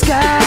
sky.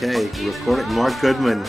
Okay, recording Mark Goodman.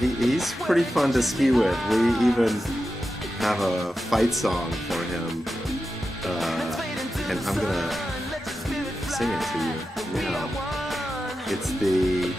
He, he's pretty fun to ski with. We even have a fight song for him, uh, and I'm gonna sing it to you now. It's the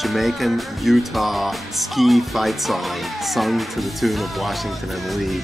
Jamaican Utah ski fight song, sung to the tune of Washington and Lee.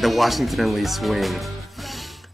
The Washington and Lee swing.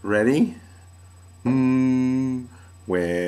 Ready? Mm, when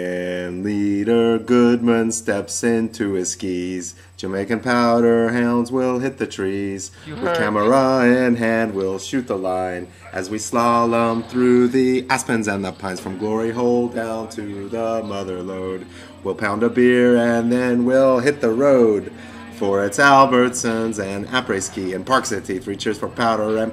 leader Goodman steps into his skis, Jamaican powder hounds will hit the trees. With camera in hand, we'll shoot the line as we slalom through the aspens and the pines from Glory Hole down to the Mother Lode. We'll pound a beer and then we'll hit the road. For it's Albertsons and après ski and Park City. Three cheers for powder and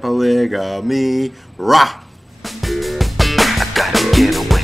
polygamy. Rah! I gotta get away,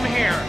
come here.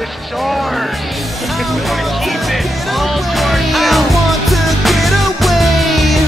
this is ours. We're going to keep it all to ourselves. I want to get away.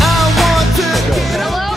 I want to get away.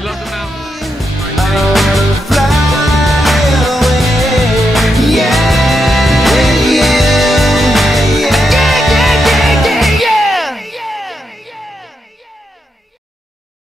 Love the mountains.